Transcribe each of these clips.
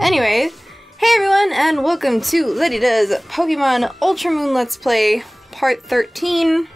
Anyway, hey everyone, and welcome to Lety Does Pokemon Ultra Moon Let's Play Part 13.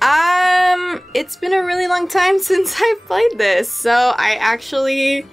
Um, it's been a really long time since I played this, so I actually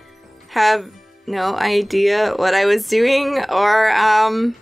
have no idea what I was doing or, um,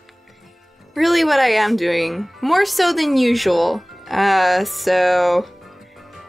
really what I am doing. More so than usual. Uh, so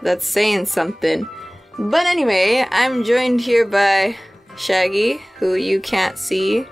that's saying something. But anyway, I'm joined here by Shaggy, who you can't see,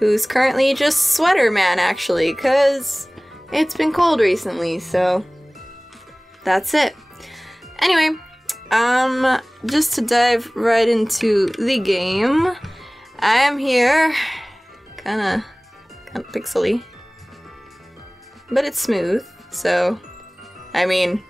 who's currently just Sweater Man actually, because it's been cold recently, so that's it. Anyway, um, just to dive right into the game, I am here, kinda, kinda pixely, but it's smooth, so, I mean,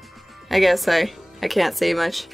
I guess I, I can't say much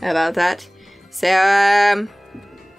about that. So, um,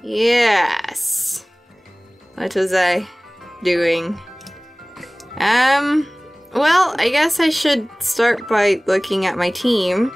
yes. What was I doing? Um, well, I guess I should start by looking at my team.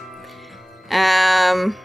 Um,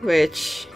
which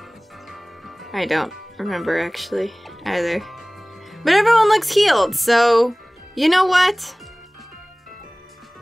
I don't remember actually either. But everyone looks healed, so you know what?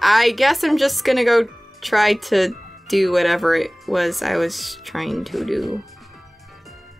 I guess I'm just gonna go try to do whatever it was I was trying to do.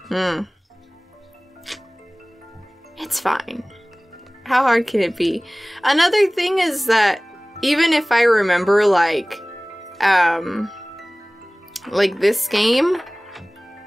Hmm. It's fine. How hard can it be? Another thing is that even if I remember like um like this game,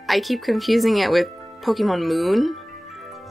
I keep confusing it with Pokemon Moon.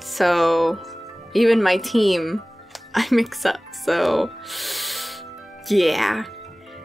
So even my team I mix up. So yeah.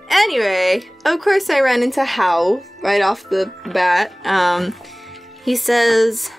Anyway, of course I ran into Hau right off the bat. Um, he says,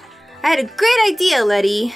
I had a great idea, Lety.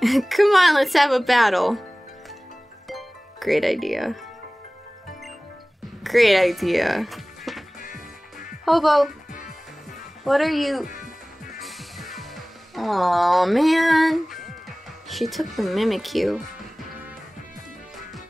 Come on, let's have a battle. Great idea. Great idea. Hobo, what are you... Oh man. She took the Mimikyu.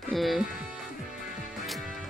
Hmm.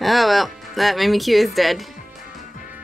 Oh well, that Mimikyu is dead.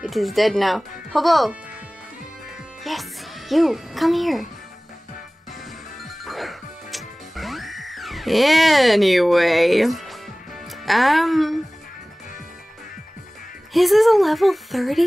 It is dead now. Hobo! Yes, you, come here. Anyway, um, his is a level 30?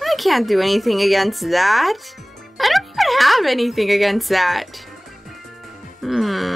I can't do anything against that. I don't even have anything against that. Hmm.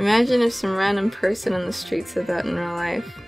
Imagine if some random person in the street said that in real life.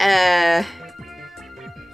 Uh,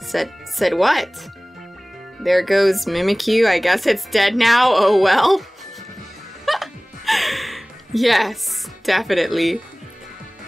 said, said what? There goes Mimikyu, I guess it's dead now, oh well. yes, definitely.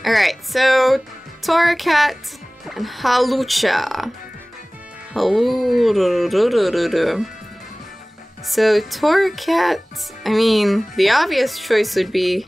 Alright, so Torracat and Hawlucha. Halu So Torracat, I mean, the obvious choice would be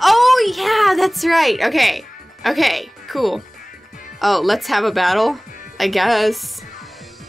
Oh, yeah, that's right. Okay. Okay, cool. Oh, let's have a battle? I guess.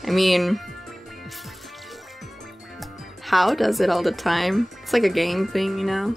I mean... how does it all the time. It's like a gang thing, you know?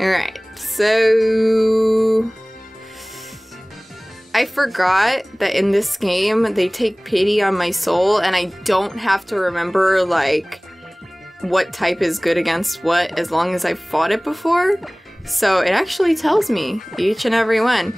Alright, so... I forgot that in this game, they take pity on my soul, and I don't have to remember, like, what type is good against what as long as I've fought it before. So it actually tells me each and every one.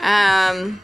Um,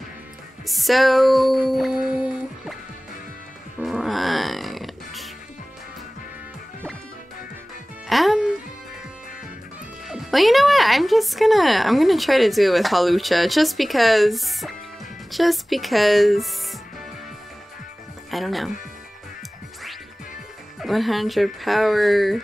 so... Right. Um... Well, you know what? I'm just gonna... I'm gonna try to do it with Hawlucha, just because... Just because... I don't know. 100 power.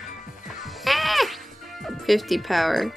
50 power.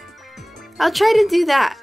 I'll try to do that.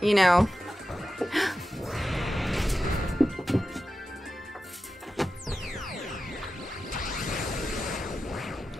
You know.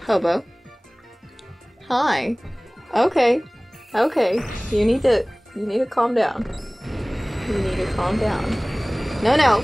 Hobo. Hi. Okay. Okay. You need to you need to calm down. You need to calm down. No no.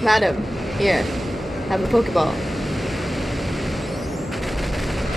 Madam. Here. Have a Pokeball.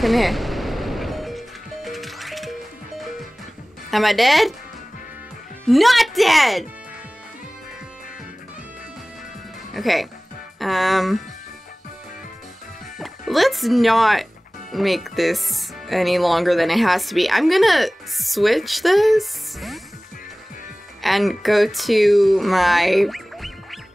Come here. Am I dead? Not dead! Okay. Um. Let's not make this any longer than it has to be. I'm gonna switch this and go to my.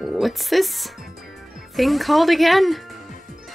What's this thing called again?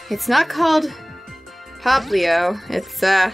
It's not called Poplio. It's, uh.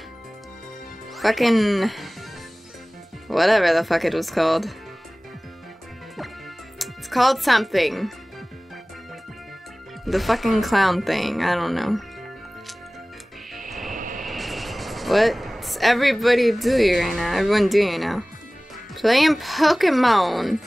Fucking. Whatever the fuck it was called. It's called something. The fucking clown thing. I don't know. What's everybody doing right now? Everyone doing now? Playing Pokemon.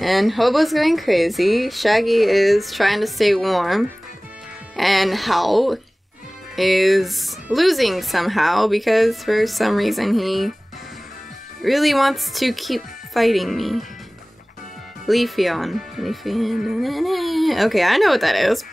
And Hobo's going crazy. Shaggy is trying to stay warm. And Hal is losing somehow because for some reason he really wants to keep fighting me. Leafeon. Leafeon. Okay, I know what that is.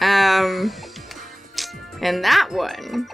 Um, and that one,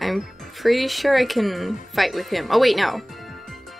I'm pretty sure I can fight with him. Oh wait, no.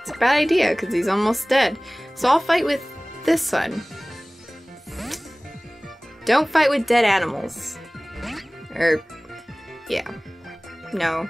It's a bad idea because he's almost dead. So I'll fight with this one. Don't fight with dead animals. Or, yeah. No.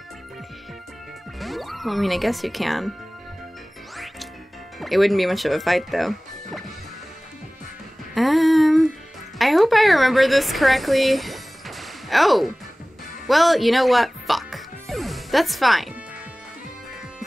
Well, I mean, I guess you can. It wouldn't be much of a fight, though. Um, I hope I remember this correctly. Oh, well, you know what? Fuck. That's fine.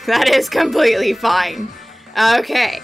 That is completely fine. Okay.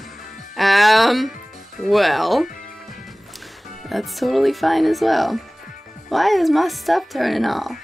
Um, well, that's totally fine as well. Why is my stuff turning off?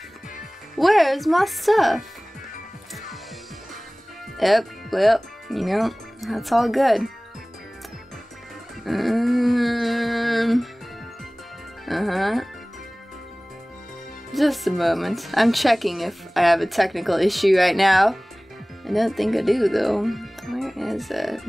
Where's my stuff? Yep, well, you know, that's all good. Um, uh-huh. Just a moment. I'm checking if I have a technical issue right now. I don't think I do though. Where is it?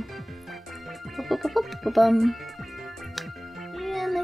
And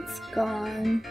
it's gone.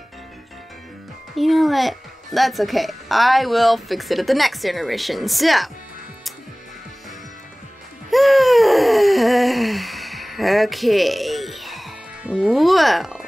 You know what? That's okay. I will fix it at the next intermission. So. okay. Well.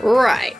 Right.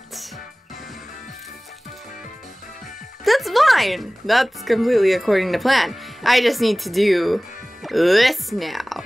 That's fine! That's completely according to plan. I just need to do this now.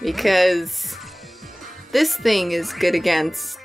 Because this thing is good against...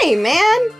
Hey, man!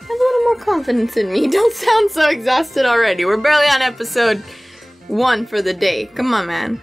Have a little more confidence in me. Don't sound so exhausted already. We're barely on episode one for the day. Come on, man.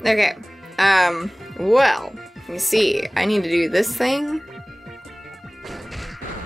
Okay. Um, well, let me see. I need to do this thing.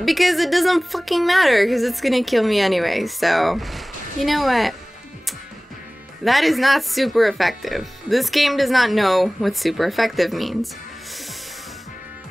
Because it doesn't fucking matter, because it's gonna kill me anyway, so... You know what? That is not super effective. This game does not know what super effective means.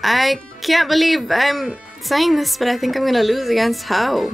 I can't believe I'm saying this, but I think I'm gonna lose against Hau.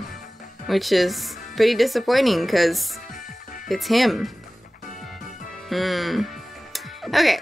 Which is pretty disappointing, because it's him. Hmm. Okay,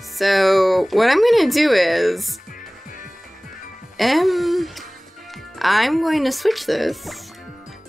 so what I'm gonna do is... Um... I'm going to switch this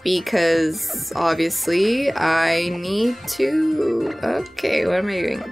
because obviously I need to. Okay, what am I doing?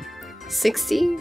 60?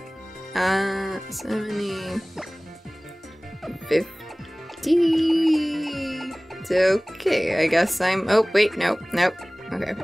Uh, 70. 50. Okay, I guess I'm. Oh, wait, nope, nope. Okay.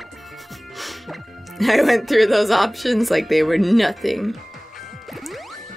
I went through those options like they were nothing.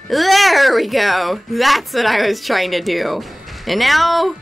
There we go! That's what I was trying to do. And now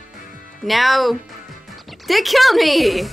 now, they killed me!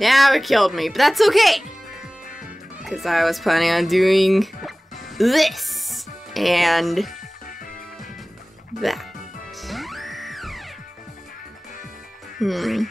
Now it killed me, but that's okay! Because I was planning on doing this and that. Hmm.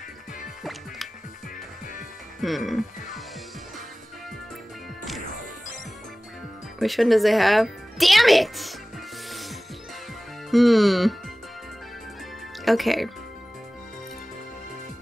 Hmm. Which one does it have? Damn it! Hmm. Okay.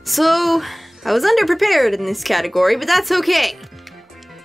So, I was underprepared in this category, but that's okay.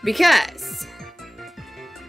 Because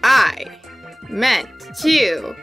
I meant to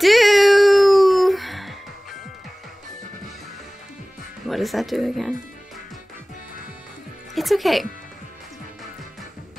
do. What does that do again? It's okay.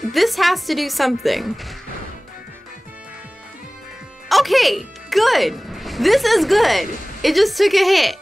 this has to do something. Okay, good. This is good. It just took a hit.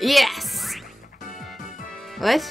Yes. What?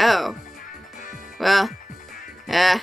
Oh. Well, uh,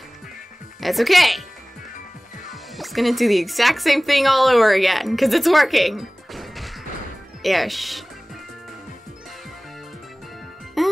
that's okay. I'm just gonna do the exact same thing all over again, because it's working. Ish. And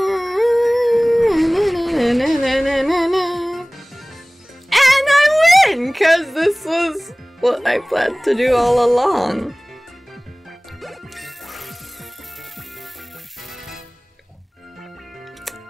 I win! Because this was what I planned to do all along.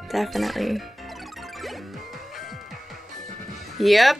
Definitely. Yep.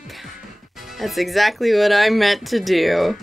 That's exactly what I meant to do.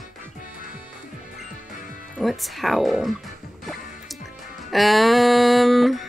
What's howl? Um...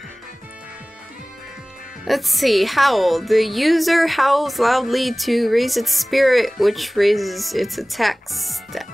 Let's see, howl. The user howls loudly to raise its spirit, which raises its attack stat.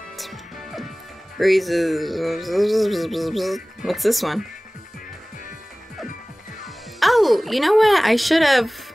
Raises... What's this one? Oh, you know what? I should have...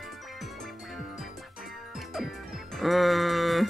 Um...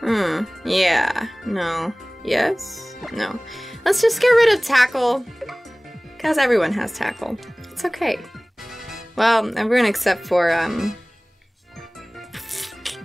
Hmm, yeah, no. Yes? No. Let's just get rid of tackle. Because everyone has tackle. It's okay. Well, everyone except for, um...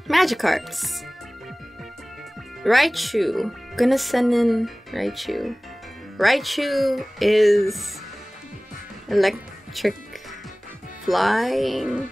Magikarps. Raichu. Gonna send in Raichu. Raichu is... Electric... Flying...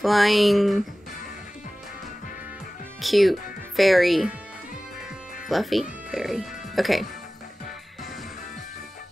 Flying... Cute. Fairy. Fluffy? Fairy. Okay.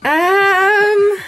Um...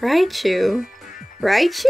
Raichu. Raichu?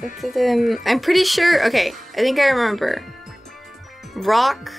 Um, I'm pretty sure. Okay, I think I remember. Rock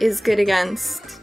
is good against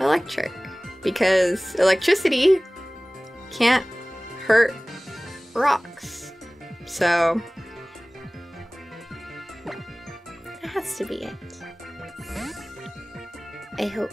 electric because electricity can't hurt rocks. So that has to be it. I hope.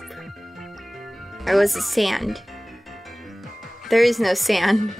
I was a sand. There is no sand.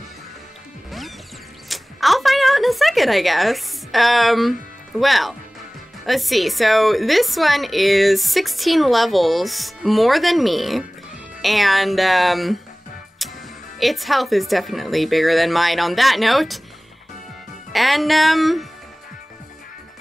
I'll find out in a second, I guess. Um, well, let's see. So this one is 16 levels more than me, and um, its health is definitely bigger than mine on that note. And, um,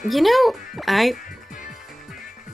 you know, I,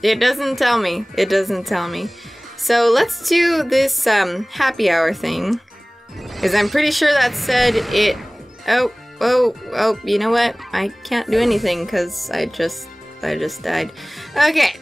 it doesn't tell me. It doesn't tell me. So let's do this um, happy hour thing. Because I'm pretty sure that said it... Oh, oh, oh, you know what? I can't do anything because I just... I just died. Okay.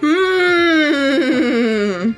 Hmm.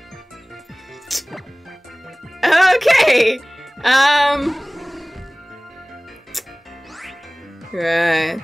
Okay. Um. Right.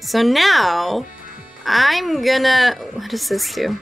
So now, I'm gonna... What does this do?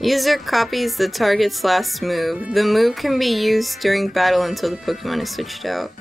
User copies the target's last move. The move can be used during battle until the Pokemon is switched out.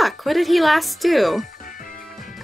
Fuck, what did he last do?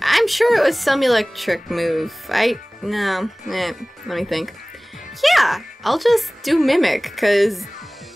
I'm sure it was some electric move. I... no. Eh, let me think. Yeah, I'll just do Mimic, because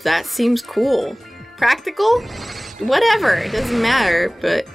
that seems cool. Practical? Whatever, it doesn't matter, but...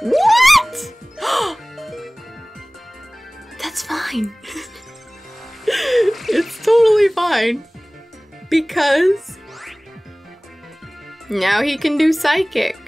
What?! That's fine. it's totally fine. Because now he can do psychic.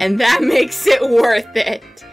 And that makes it worth it.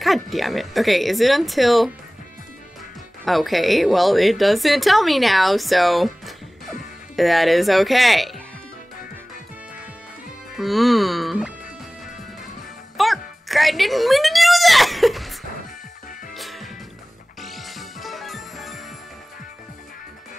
God damn it. Okay, is it until... Okay, well, it doesn't tell me now, so... That is okay. Hmm. Fuck! I didn't mean to do that!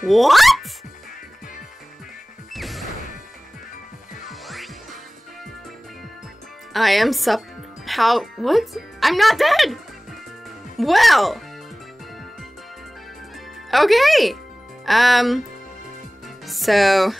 what? I am sup- how- what? I'm not dead! Well! Okay! Um, so,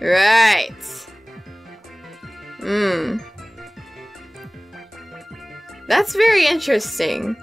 right. Hmm. That's very interesting.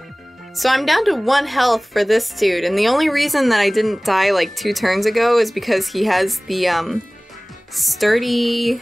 So I'm down to one health for this dude, and the only reason that I didn't die like two turns ago is because he has the um sturdy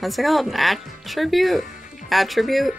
what's it called? An attribute? Attribute?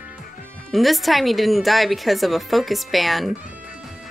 And this time he didn't die because of a Focus Band.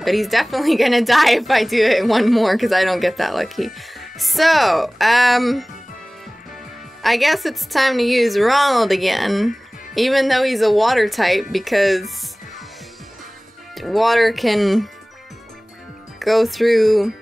But he's definitely gonna die if I do it one more because I don't get that lucky. So, um I guess it's time to use Ronald again. Even though he's a water type because water can go through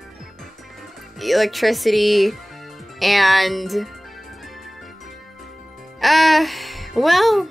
electricity and uh well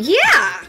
yeah.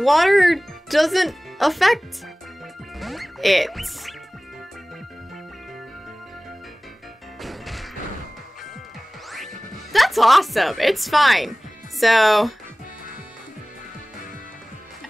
Water doesn't affect it. That's awesome. It's fine. So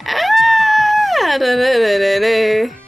ah, da, da, da,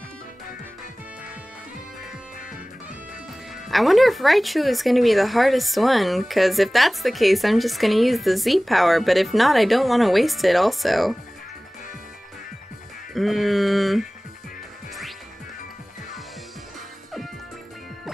I wonder if Raichu is going to be the hardest one, because if that's the case, I'm just going to use the Z power, but if not, I don't want to waste it also. Mmm...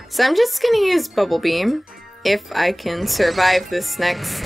So I'm just going to use Bubble Beam, if I can survive this next...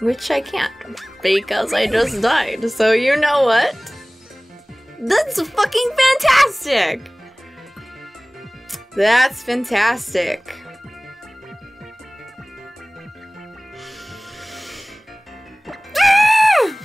Which I can't, because I just died, so you know what? That's fucking fantastic! That's fantastic. Ah!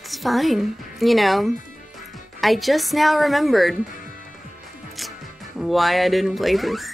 It's fine. You know, I just now remembered why I didn't play this.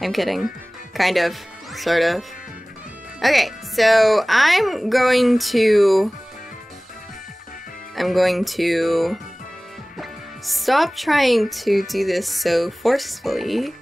I'm kidding. Kind of. Sort of. Okay, so I'm going to... I'm going to stop trying to do this so forcefully.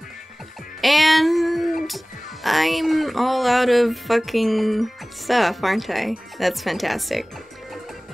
And I'm all out of fucking stuff, aren't I? That's fantastic.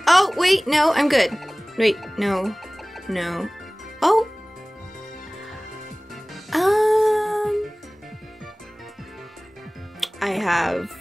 Oh, wait, no, I'm good. Wait, no, no. Oh! Um... I have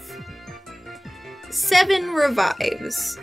seven revives.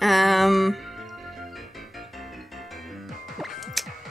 Um...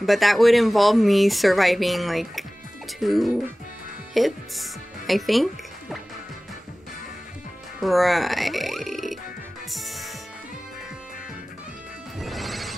But that would involve me surviving like two hits, I think. Right.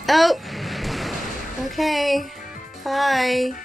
Oh! Okay. Bye.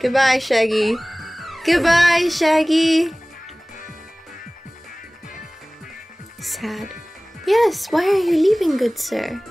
Goodbye, Shaggy. Goodbye, Shaggy! Sad. Yes, why are you leaving, good sir?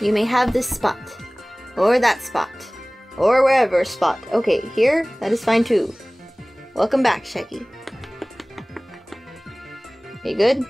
You may have this spot. Or that spot. Or wherever spot. Okay, here? That is fine too. Welcome back, Shaggy. You good?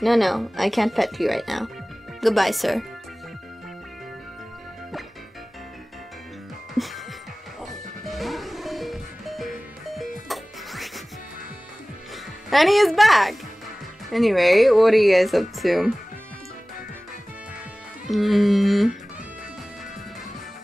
No, no, I can't pet you right now. Goodbye, sir. and he is back! Anyway, what are you guys up to? Hmm.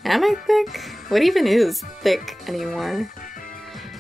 Am I thick? What even is thick anymore?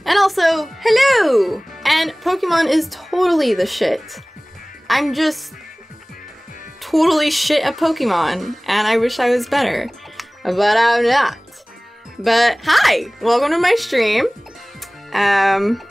And also, hello! And Pokemon is totally the shit. I'm just totally shit at Pokemon, and I wish I was better. But I'm not. But hi! Welcome to my stream. Um,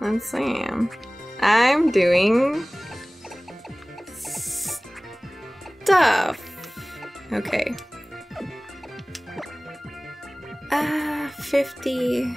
let's see. I'm doing stuff. Okay. Ah, uh, 50. I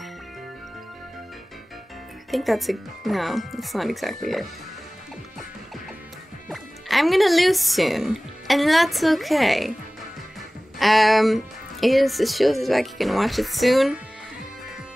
think that's a. No, that's not exactly it. I'm gonna lose soon, and that's okay. Um, is the shows is back. You can watch it soon.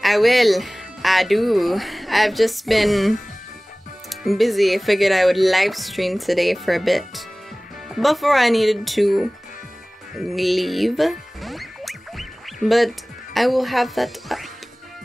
I will. I do. I've just been busy. I figured I would live stream today for a bit before I needed to leave. But I will have that up.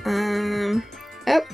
Um, oh.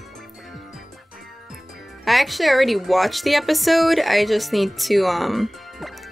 I actually already watched the episode. I just need to um,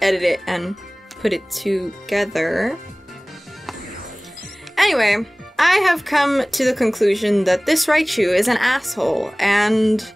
edit it and put it together. Anyway, I have come to the conclusion that this Raichu is an asshole, and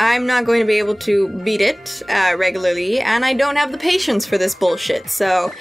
I'm not going to be able to beat it uh, regularly, and I don't have the patience for this bullshit, so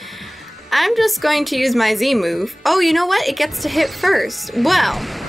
I'm just going to use my Z move. Oh, you know what? It gets to hit first. Well.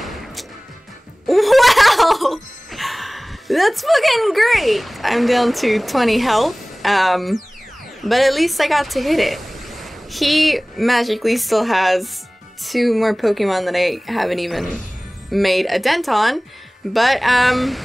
Well! That's fucking great! I'm down to 20 health, um, but at least I got to hit it. He magically still has two more Pokemon that I haven't even made a dent on. But, um,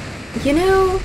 you know,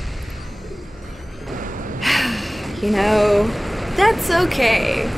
you know, that's okay.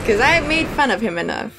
Because I made fun of him enough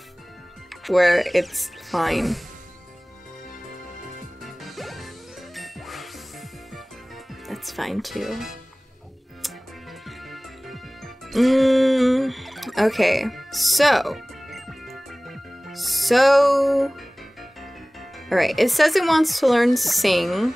where it's fine. That's fine too. Mmm. Okay, so so... Alright, it says it wants to learn Sing.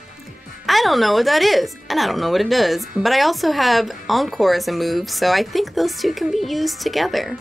I don't know what that is, and I don't know what it does, but I also have Encore as a move, so I think those two can be used together.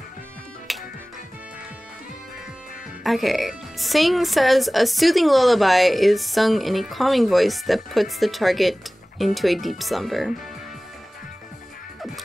Okay, Sing says a soothing lullaby is sung in a calming voice that puts the target into a deep slumber.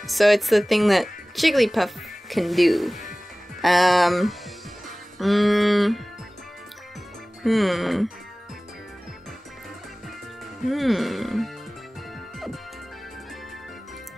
So it's the thing that Jigglypuff can do. Um, Hmm. Hmm. Hmm.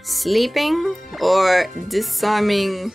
Sleeping or disarming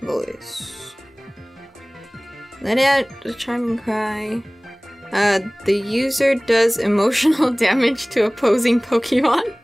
voice? Let out the charming cry. Uh, the user does emotional damage to opposing Pokemon.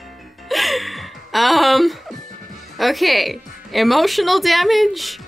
um, okay. Emotional damage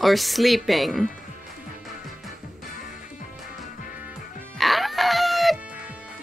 or sleeping.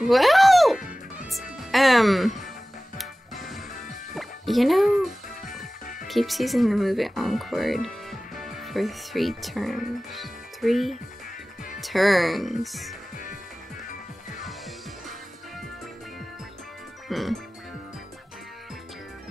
Well, um, you know, keeps using the move it encore for three turns. Three turns. Hmm.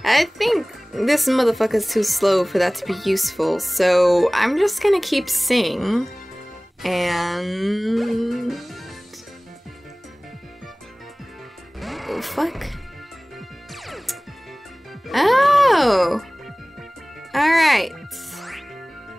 I think this motherfucker's too slow for that to be useful, so I'm just gonna keep Sing. And... Oh, fuck. Oh! Alright.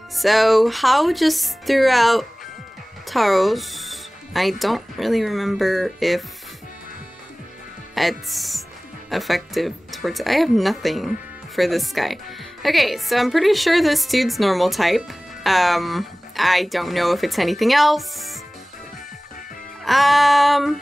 So, Hau just threw out Tauros. I don't really remember if it's effective towards- I have nothing for this guy. Okay, so I'm pretty sure this dude's normal type. Um, I don't know if it's anything else. Um,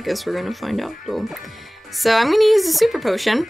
I guess we're gonna find out though. So I'm gonna use a super potion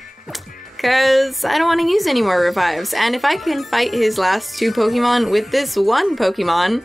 because I don't want to use any more revives. And if I can fight his last two Pokemon with this one Pokemon,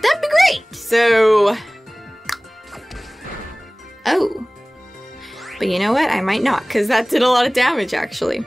that'd be great. So, oh, but you know what? I might not, because that did a lot of damage, actually.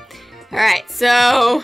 Alright, so...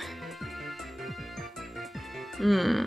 Hmm.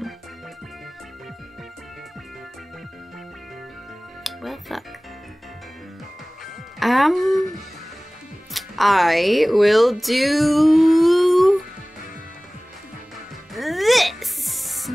Um... I will do... This!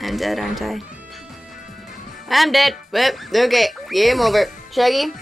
I'm dead, aren't I? I'm dead. Well, okay, game over. Shaggy?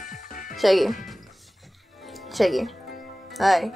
Shaggy. Shaggy. Hi.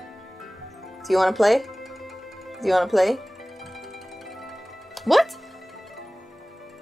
Do you want to play? Do you want to play? What?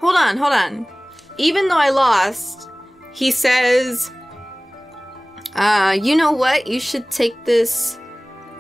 Hold on, hold on. Even though I lost, he says, uh, you know what? You should take this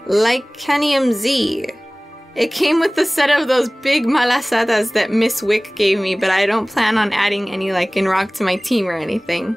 Lycanium Z. It came with the set of those big malasadas that Miss Wicke gave me, but I don't plan on adding any Lycanroc to my team or anything.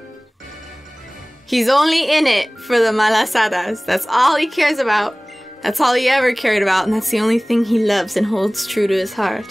He's only in it for the malasadas. That's all he cares about. That's all he ever cared about, and that's the only thing he loves and holds true to his heart.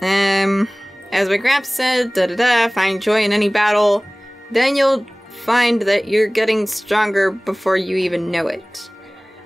Um, as my gramps said, da da da, find joy in any battle, then you'll find that you're getting stronger before you even know it.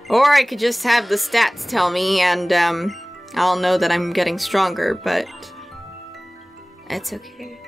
Or I could just have the stats tell me and, um, I'll know that I'm getting stronger, but it's okay.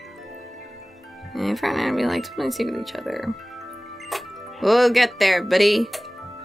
And Fran and I, we like to play secret with each other. We'll get there, buddy.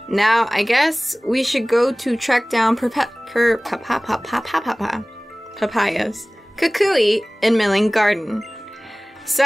Now, I guess we should go to track down per per pa papayas. Kukui in Milling Garden. So,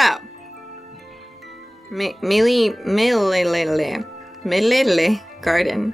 Mili Milele Milele Garden.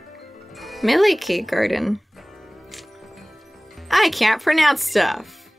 Miliki Garden. I can't pronounce stuff.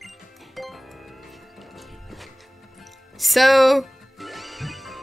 So,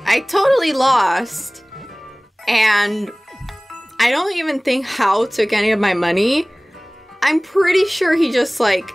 I totally lost. And I don't even think Hau took any of my money. I'm pretty sure he just, like,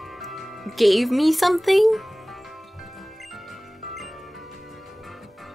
gave me something.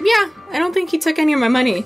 Yeah, I don't think he took any of my money.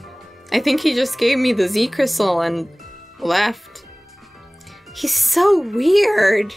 I think he just gave me the Z crystal and left. He's so weird.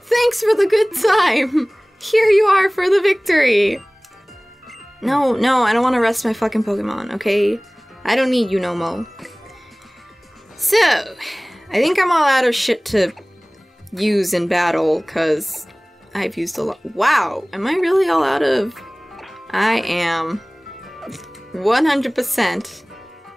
Thanks for the good time. Here you are for the victory. No, no, I don't want to rest my fucking Pokemon, okay? I don't need you no more. So, I think I'm all out of shit to use in battle, because I've used a lot. Wow, am I really all out of... I am 100%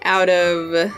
out of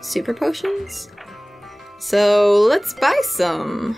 super potions. So let's buy some.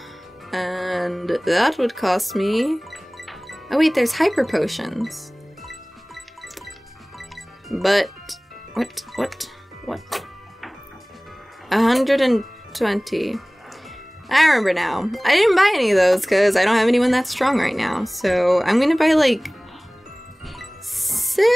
And that would cost me... Oh wait, there's hyper potions. But... What? What? What? 120. I remember now. I didn't buy any of those because I don't have anyone that strong right now. So I'm gonna buy like seven,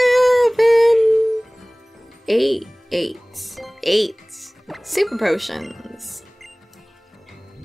eight, eight, eight super potions.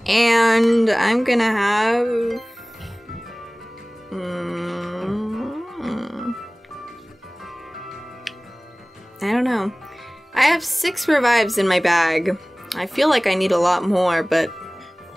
And I'm gonna have... Mm, I don't know. I have six revives in my bag. I feel like I need a lot more, but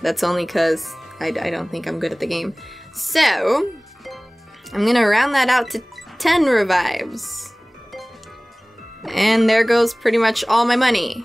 that's only because I, I don't think I'm good at the game. So, I'm gonna round that out to 10 revives. And there goes pretty much all my money.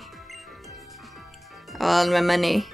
All my money.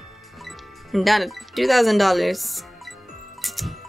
I'm down to $2,000.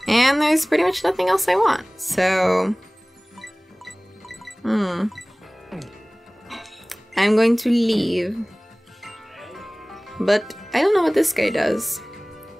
And there's pretty much nothing else I want, so... Hmm. I'm going to leave. But I don't know what this guy does.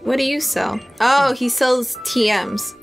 What do you sell? Oh, he sells TMs.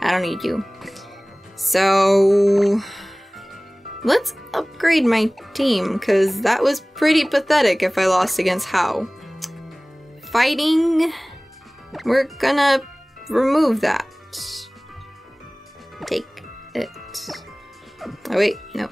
I don't need you. So... Let's upgrade my team, because that was pretty pathetic if I lost against Hau. Fighting... We're gonna remove that. Take it. Oh wait, no.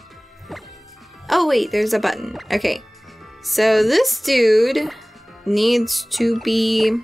Oh wait, there's a button. Okay. So this dude needs to be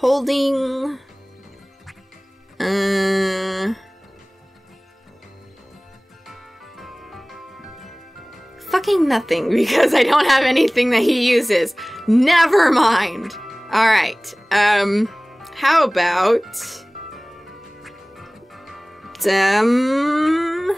holding uh fucking nothing because I don't have anything that he uses. Never mind. All right. Um how about um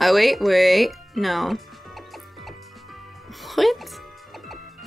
Oh wait, wait. No. What?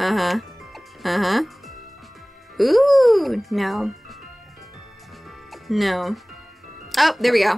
Uh-huh. Uh-huh. Ooh, no. No. Oh, there we go.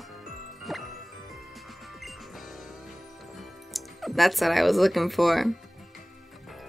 That's what I was looking for.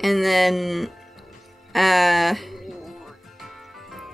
And then, uh,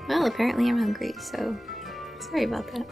well, apparently I'm hungry, so sorry about that.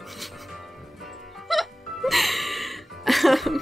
um,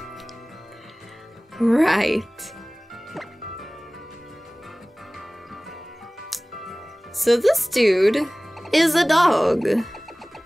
right. So this dude is a dog.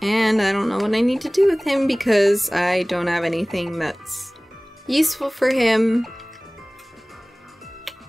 And I don't know what I need to do with him because I don't have anything that's useful for him.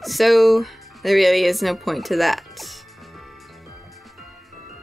So there really is no point to that.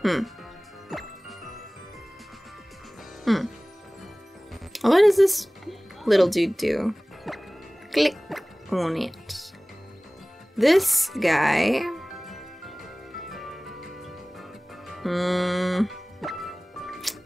Hmm. Hmm. What does this little dude do? Click on it. This guy Hmm.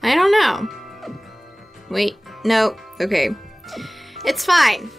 I don't know. Wait, no. Okay. It's fine.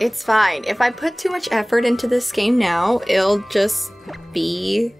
It's fine. If I put too much effort into this game now, it'll just be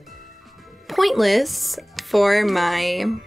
pointless for my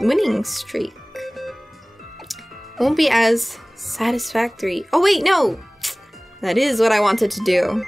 winning streak. won't be as satisfactory. Oh wait, no! That is what I wanted to do.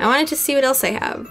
I wanted to see what else I have.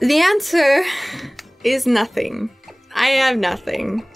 The answer is nothing. I have nothing.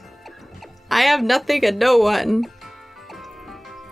I have nothing and no one.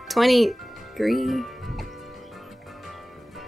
23.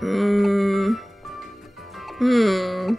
Hmm. Hmm.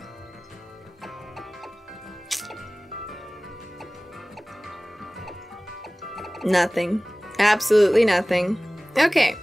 Nothing. Absolutely nothing. Okay.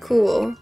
Cool.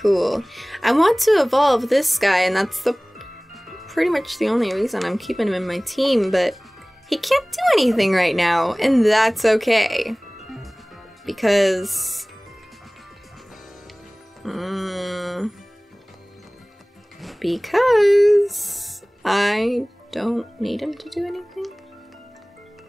Cool. I want to evolve this guy, and that's the pretty much the only reason I'm keeping him in my team, but he can't do anything right now, and that's okay. Because... Mm, because I don't need him to do anything.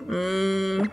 Mm,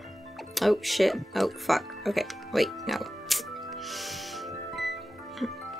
oh shit. Oh fuck. Okay, wait, no.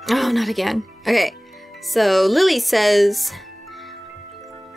Oh, not again. Okay, so Lillie says,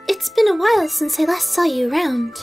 It's been a while since I last saw you around.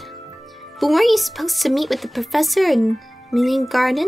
But weren't you supposed to meet with the professor in Malie Garden?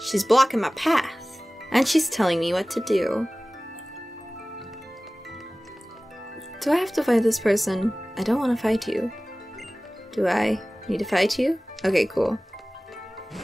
She's blocking my path, and she's telling me what to do. Do I have to fight this person? I don't want to fight you. Do I need to fight you? Okay, cool.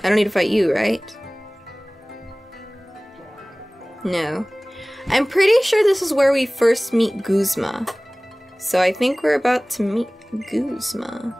I don't need to fight you, right? No. I'm pretty sure this is where we first meet Guzma. So I think we're about to meet Guzma.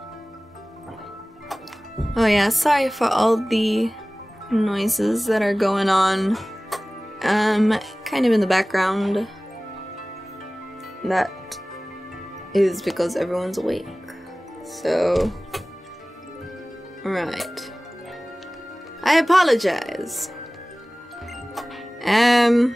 Oh yeah, sorry for all the noises that are going on. Um, kind of in the background. That is because everyone's awake. So, right. I apologize. Um.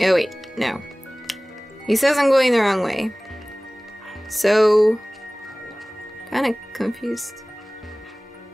Oh wait, no. He says I'm going the wrong way. So, kind of confused.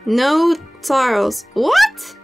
No Charles. What?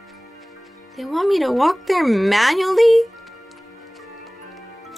They want me to walk there manually?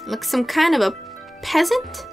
Like some kind of a peasant?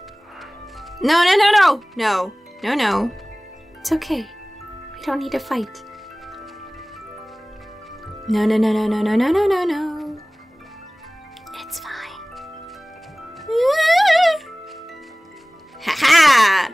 No, no, no, no! No, no, no. It's okay. We don't need to fight. No, no, no, no, no, no, no, no, no, no. It's fine. Ha ha!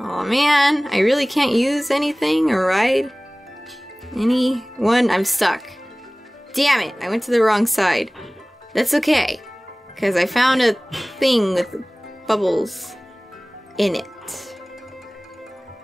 Oh man, I really can't use anything or ride anyone. I'm stuck. Damn it, I went to the wrong side. That's okay, because I found a thing with bubbles in it.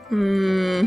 Hmm.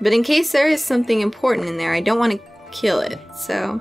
But in case there is something important in there, I don't want to kill it. So,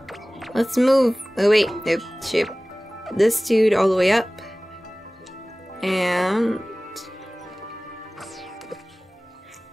let's move. Oh wait, nope, ship. This dude all the way up. And...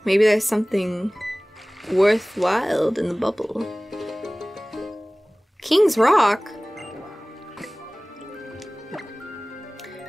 Maybe there's something worthwhile in the bubble. King's Rock?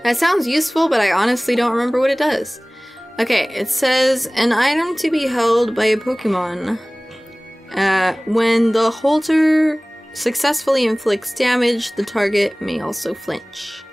That sounds useful, but I honestly don't remember what it does. Okay, it says an item to be held by a Pokemon. Uh, when the holder successfully inflicts damage, the target may also flinch.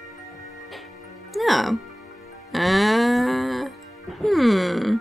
No. Uh, hmm.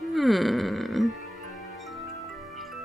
Hmm.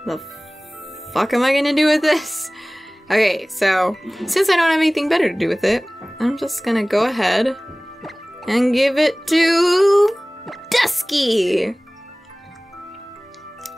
The fuck am I gonna do with this? Okay, so since I don't have anything better to do with it, I'm just gonna go ahead and give it to Dusky.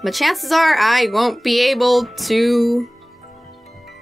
But chances are I won't be able to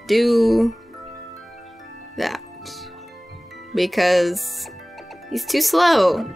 do that because he's too slow.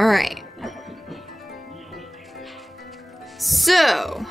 Alright. So,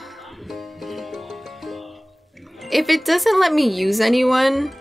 if it doesn't let me use anyone,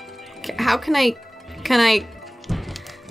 how can I, can I,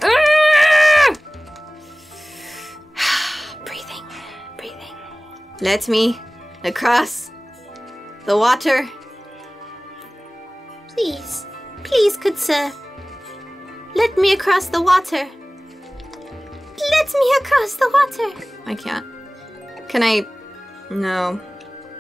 ah! breathing, breathing. Let me across the water. Please, please, good sir. Let me across the water. Let me across the water. I can't. Can I? No.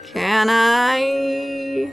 Can I?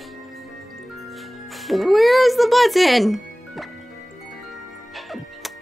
Where's the button?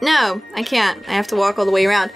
No, I can't. I have to walk all the way around.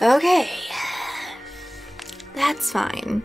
Okay. That's fine.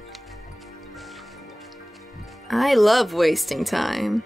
I love wasting time.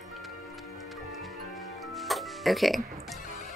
Okay.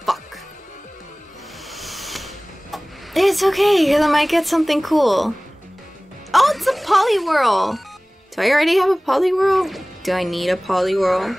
Fuck. It's okay, because I might get something cool. Oh, it's a Poliwhirl! Do I already have a Poliwhirl? Do I need a Poliwhirl?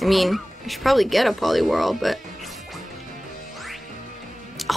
I mean, I should probably get a Poliwhirl, but...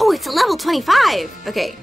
Oh, it's a level 25! Okay.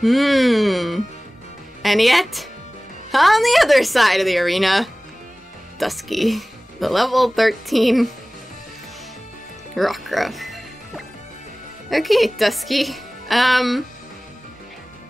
Hmm. And yet, on the other side of the arena, Dusky, the level 13 Rockruff. Okay, Dusky. Um,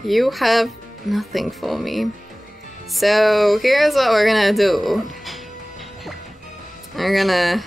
you have nothing for me. So here's what we're gonna do. We're gonna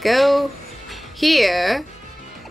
go here,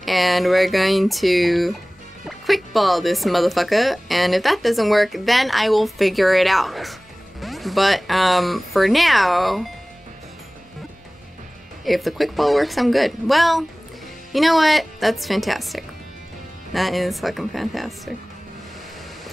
and we're going to quick ball this motherfucker, and if that doesn't work, then I will figure it out. But, um, for now, if the quick ball works, I'm good. Well, you know what? That's fantastic. That is fucking fantastic.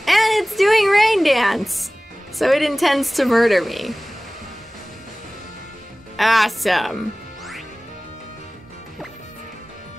And it's doing rain dance! So it intends to murder me. Awesome.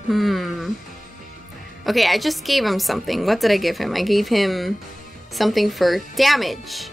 Hmm. Okay, I just gave him something. What did I give him? I gave him something for damage.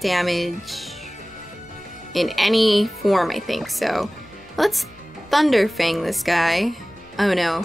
Damage in any form, I think. So let's Thunderfang this guy. Oh no.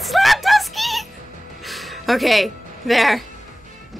Slap Dusky! Okay, there.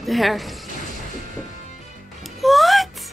There. What?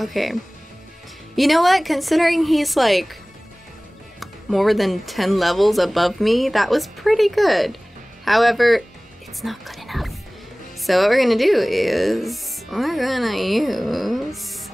Okay. You know what? Considering he's like more than 10 levels above me, that was pretty good. However, it's not good enough. So what we're gonna do is we're gonna use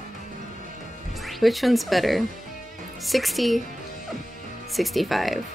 which one's better? 60 65.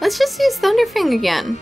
Let's just use Thunderfang again.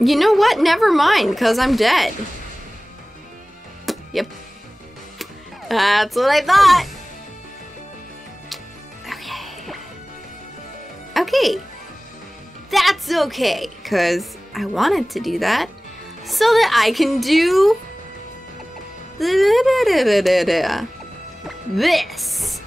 You know what? Never mind, because I'm dead. Yep. That's what I thought. Okay. Okay. That's okay, because I wanted to do that so that I can do this.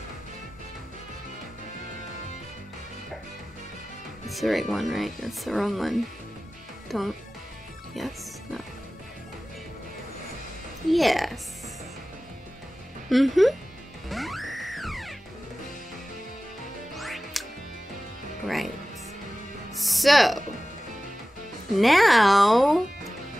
That's the right one, right? That's the wrong one. Don't. Yes? No. Yes. Mm-hmm. Right. So, now,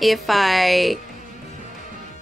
if I...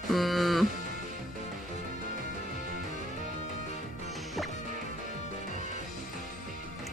Mm,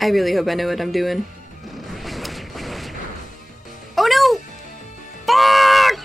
I really hope I know what I'm doing. Oh no! Fuck!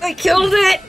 I killed it!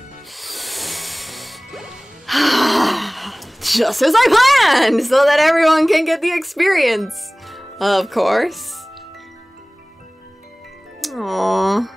Just as I planned! So that everyone can get the experience! Of course. Aww.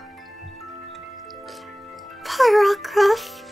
Rockruff.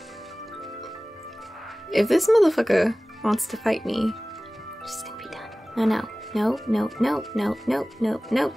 If this motherfucker wants to fight me, I'm just gonna be done. No, no. No, no, no, no, no, no, no.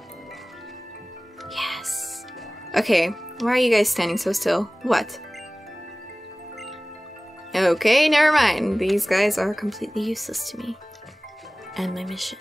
Yes. Okay, why are you guys standing so still? What? Okay, never mind. These guys are completely useless to me. And my mission.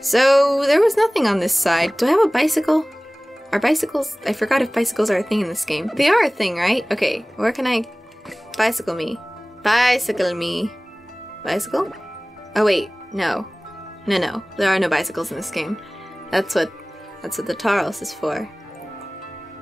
So, there was nothing on this side. Do I have a bicycle? Are bicycles- I forgot if bicycles are a thing in this game. They are a thing, right? Okay, where can I bicycle me? Bicycle me. Bicycle? Oh wait, no. No, no. There are no bicycles in this game. That's what that's what the Tauros is for.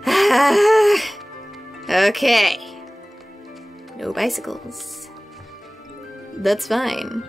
okay. No bicycles. That's fine.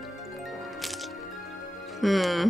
Hmm.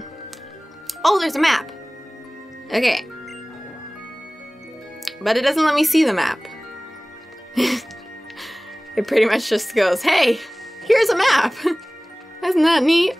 Oh, there's a map. Okay. But it doesn't let me see the map. it pretty much just goes, hey, here's a map. Isn't that neat?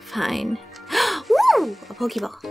Fine. Woo! A Pokeball.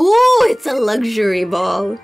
Ooh, it's a luxury ball.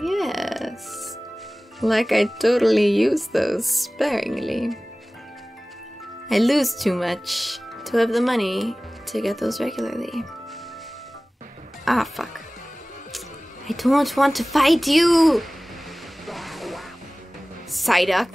Yes. Like I totally use those sparingly. I lose too much to have the money to get those regularly. Ah, fuck. I don't want to fight you! Psyduck.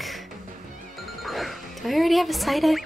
Do I already have a Psyduck?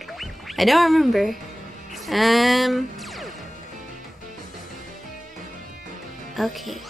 I don't remember. Um. Okay.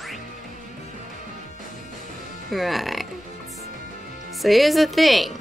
Right. So here's the thing.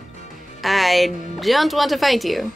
I don't want to fight you.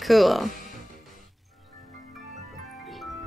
Cool.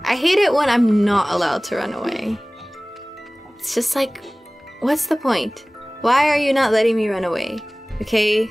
I hate it when I'm not allowed to run away. It's just like, what's the point? Why are you not letting me run away? Okay?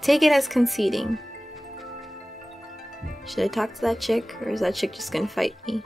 Take it as conceding. Should I talk to that chick, or is that chick just gonna fight me?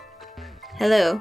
Hello,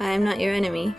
I am not your enemy.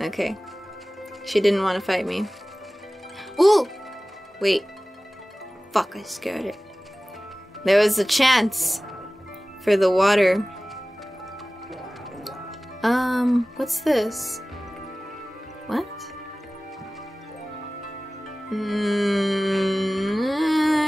Okay. She didn't want to fight me. Ooh! Wait. Fuck, I scared it. There was a chance for the water. Um, what's this? What? Mm,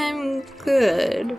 I'm good.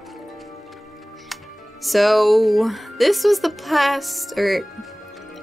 So, this was the past, or,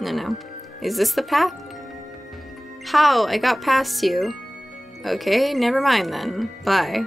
no, no. Is this the path? How? I got past you. Okay, never mind then. Bye.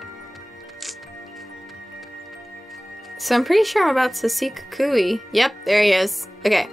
So I'm pretty sure I'm about to see Kukui. Yep, there he is. Okay.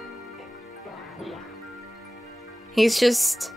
He's just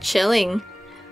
chilling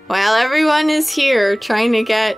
while everyone is here trying to get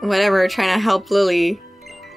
whatever, trying to help Lillie.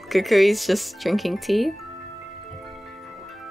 Kukui's just drinking tea.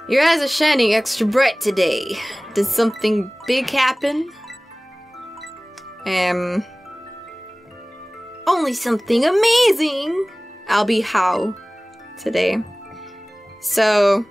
Your eyes are shining extra bright today. Did something big happen? Um, only something amazing. I'll be Hau today. So,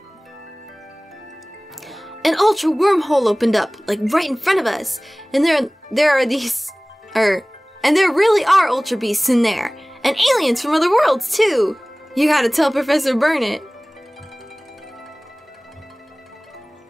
an ultra wormhole opened up, like right in front of us, and there there are these, er, and there really are ultra beasts in there, and aliens from other worlds too. You gotta tell Professor Burnett.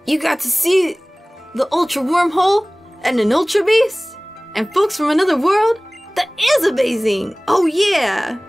You got to see the ultra wormhole and an ultra beast and folks from another world? That is amazing! Oh yeah!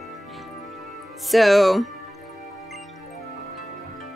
So,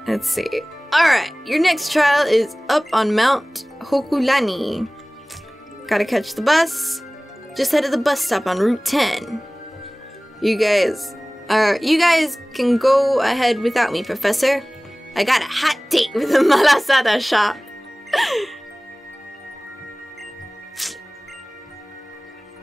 let's see. Alright, your next trial is up on Mount Hokulani. Gotta catch the bus. Just head to the bus stop on Route 10. You guys are you guys can go ahead without me, Professor. I got a hot date with the Malasada shop.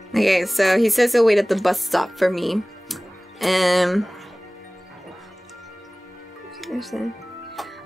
okay, so he says he'll wait at the bus stop for me. Um.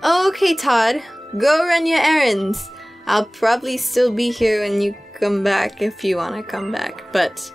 Okay, Todd. Go run your errands. I'll probably still be here when you come back if you want to come back. But,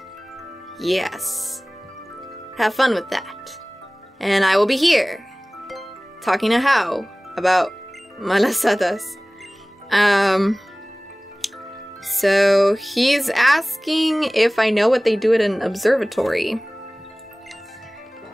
yes. Have fun with that. And I will be here talking to Hau about malasadas. Um, so he's asking if I know what they do at an observatory.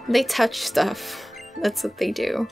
They touch stuff. That's what they do.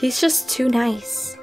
He's just too nice.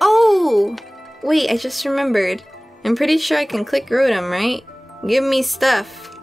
Oh! Wait, I just remembered. I'm pretty sure I can click Rotom, right? Give me stuff.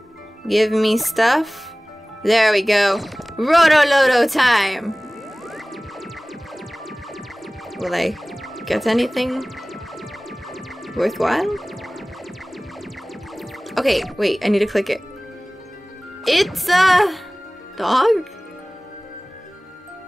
Give me stuff. There we go. Roto Loto time! Will I get anything worthwhile? Okay, wait, I need to click it. It's a dog?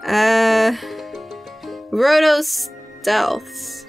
Uh, Roto Stealths.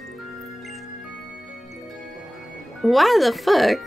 Why the fuck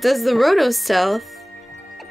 does the Roto Stealth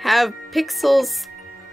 have Pixel's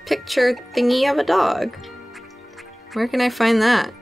picture thingy of a dog. Where can I find that?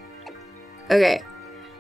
Okay.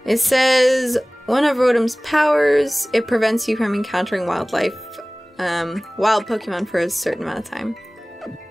It says one of Rotom's powers, it prevents you from encountering wildlife, um, wild Pokemon for a certain amount of time.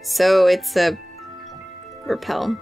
So it's a repel.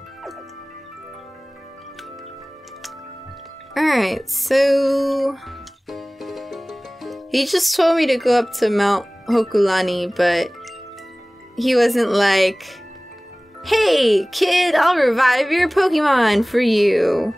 Alright, so... He just told me to go up to Mount Hokulani, but he wasn't like, Hey, kid, I'll revive your Pokemon for you.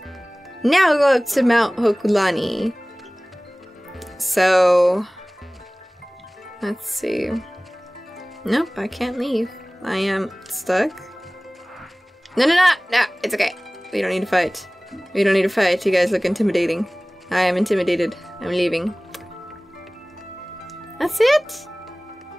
Now go up to Mount Hokulani. So, let's see. Nope, I can't leave. I am stuck. No, no, no, no, it's okay. We don't need to fight. We don't need to fight. You guys look intimidating. I am intimidated. I'm leaving. That's it?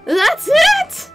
That's it?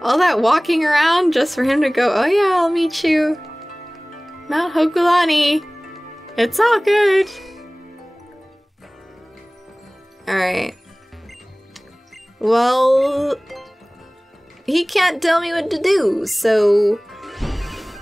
All that walking around just for him to go, oh yeah, I'll meet you. Mount Hokulani. It's all good. Alright. Well, he can't tell me what to do, so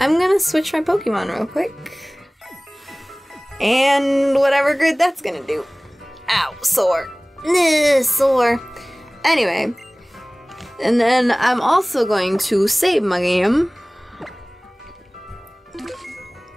I'm gonna switch my Pokemon real quick. And whatever good that's gonna do. Ow, sore. Ugh, sore. Anyway, and then I'm also going to save my game.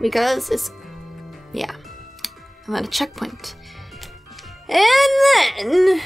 Because it's, yeah, I'm at a checkpoint. And then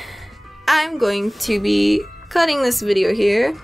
I'm going to be cutting this video here.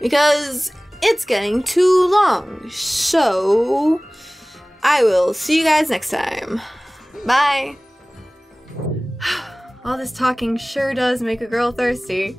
Because it's getting too long. So I will see you guys next time. Bye. All this talking sure does make a girl thirsty.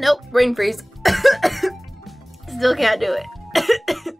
Nope, brain freeze. Still can't do it.